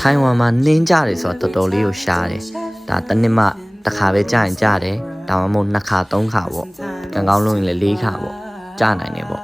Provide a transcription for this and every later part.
ထိုင်ဝမ်မှာနင်းကြတယ်ဆိုတော့တော်တော်လေးကိုရှားတယ်ဒါတစ်နှစ်မှတစ်ခါပဲကြာရင်ကြာတယ်ဒါမှမဟုတ်နှစ်ခါသုံးခါပေါ့ကံကောင်းလို့ရင်လည်းလေးခါပေါ့ကြာနိုင်တယ်ပေါ့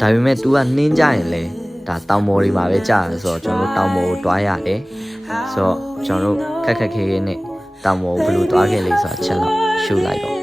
ဒါပေမဲ့ तू ကနင်းကြရင်လေဒါတောင်ပေါ်တွေမှာပဲကြာတယ်ဆိုတော့ကျွန်တော်တို့တောင်ပေါ်ကိုတွားရတယ်ဆိုတော့ကျွန်တော်တို့ခက်ခက်ခဲခဲနဲ့တောင်ပေါ်ကိုဘယ်လိုတွားခဲ့လဲဆိုတာချက်လောက်ရှုလိုက်တော့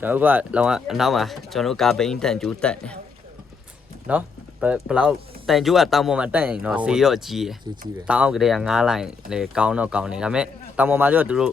ကျွန်တော်တို့ကလောကအနောက်မှာကျွန်တော်တို့ကာဘိန်းတန်ကျိုးတက်တယ်နော် ဘယ်ဘယ်လောက်တန်ကျိုးကတောင်ပေါ်မှာတက်ရင်တော့ဈေးတော့ကြီးတယ်ကြီးကြီးတယ်တောင်အောက်ကလေးကငားလိုက်လေကောင်းတော့ကောင်းတယ်ဒါပေမဲ့တောင်ပေါ်မှာကျတော့သူတို့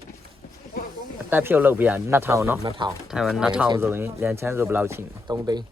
အသက်ဖြုတ်လုပ်ပြရ2000နော်2000ထိုင်ဝမ်2000ဆိုရင်လန်ချမ်းဆိုဘယ်လောက်ရှိမလဲ3သိန်း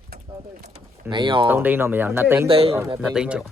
နိုင်ရော3သိန်းတော့မရဘူး2သိန်း2သိန်း2သိန်းကျော်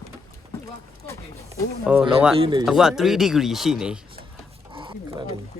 ဟိုလုံးဝအခုက3 degree ရှိနေ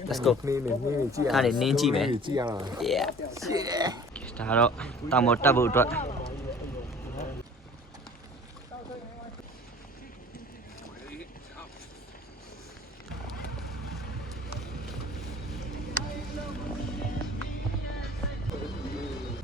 Let's go နေနေနေကြည့်ရခါနေနင်းကြည့်မယ်ကြည့်ရအောင် yeah ဒါတော့တောင်ပေါ်တက်ဖို့အတွက်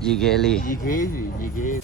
ရေခဲလေးရေခေးကြီးရေခေး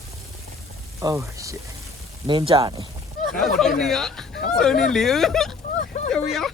Oh shit နင်းကြတယ်ဆုံးနေရဆုံးနေလေယောယော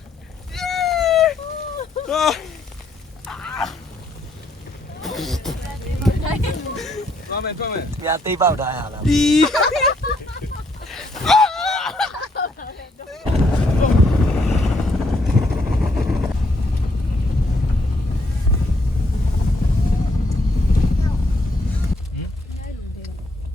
သွားမယ်သွားမယ်ပြသိပ်ပေါက်ထားရလားဒီ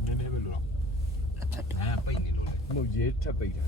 နည်းနည်းပဲလို့အာပိတ်နေလို့မဟုတ် ရဲထပ်ပိတ်တာ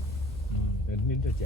နှင်းတက်ကြ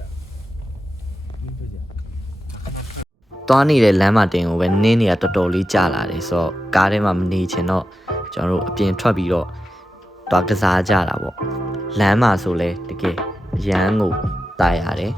နှင်းတက်ကြသွားနေတဲ့လမ်းမတင်ကိုပဲနင်းနေရတော်တော်လေးကြာလာတယ်ဆိုတော့ကားထဲမှာမနေချင်တော့ကျွန်တော်တို့အပြင်ထွက်ပြီးတော့တွားကစားကြတာပေါ့လမ်းမှာဆိုလဲတကယ်ရမ်းကိုတာရတယ်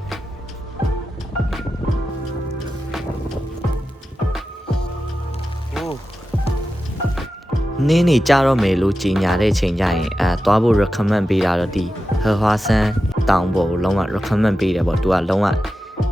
နင်းနေကြတော့မယ်လို့ကြီးညာတဲ့ချိန်ကျရင်အဲသွားဖို့ recommend ပေးတာတော့ဒီဟဟွာဆန်တောင်ပေါ်ကိုလုံးဝ recommend ပေးတယ်ပေါ့သူကလုံးဝ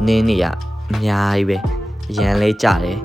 နင်းနေရအများကြီးပဲအရန်လဲကြတယ်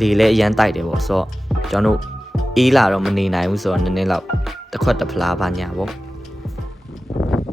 လေလဲအရန်တိုက်တယ်ပေါ့ဆိုတော့ကျွန်တော်တို့အေးလာတော့မနေနိုင်ဘူးဆိုတော့နည်းနည်းလောက်တစ်ခွက်တစ်ဖလားပါညာပေါ့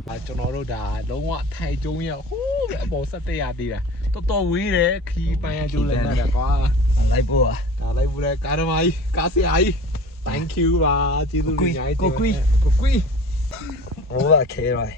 အာကျွန်တော်တို့ဒါလုံးဝထိုင်ကျုံးရဟိုးပဲအပေါ်ဆက်တက်ရသေးတာတော်တော်ဝေးတယ်ခီးပန်းရကျိုးလည်းနဲ့ကွာလိုက်ဖို့อ่ะဒါလိုက်ဘူးလေကားသမားကြီးကားဆရာကြီး thank you ပါကျေးဇူးတင်ညာကြီးကိုကွီကိုကွီဟိုကခဲရိုင်း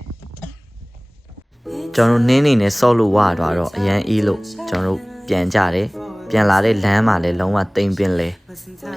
ကျွန်တော်တို့နင်းနေနဲ့ဆော့လို့ဝါသွားတော့အရန်အေးလို့ကျွန်တော်တို့ပြန်ကြတယ်ပြန်လာတဲ့လမ်းမှာလည်းလုံးဝတိမ်ပင်လေ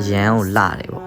အရန်ကိုလှတယ်ပေါ့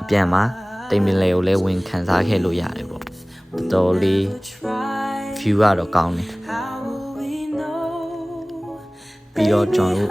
အပြန်မှာတိမ်ပင်လေကိုလည်းဝင်ခံစားခဲ့လို့ရတယ်ပေါ့တော်တော်လေး view ကတော့ကောင်းတယ်ပြီးတော့ကျွန်တော်တို့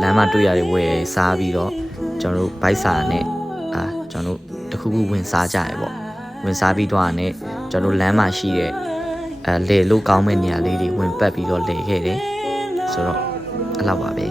လမ်းမှာတွေ့ရတဲ့ဝယ်စားပြီးတော့ကျွန်တော်တို့ဘိုက်စာနဲ့ အာကျွန်တော်တို့တစ်ခုခုဝင်စားကြရပေါ့ဝင်စားပြီးတော့ကနေကျွန်တော်တို့လမ်းမှာရှိတဲ့အဲလေလို့ကောင်းမဲ့နေရာလေးတွေဝင်ပတ်ပြီးတော့လေခဲ့တယ်ဆိုတော့အဲ့လောက်ပါပဲ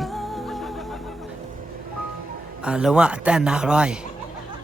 အလုံးဝအတန်နာရိုင်း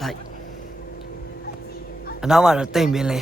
လိုက်အနောက်မှာတော့တိမ်ပင်လေ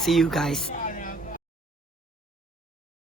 see you guys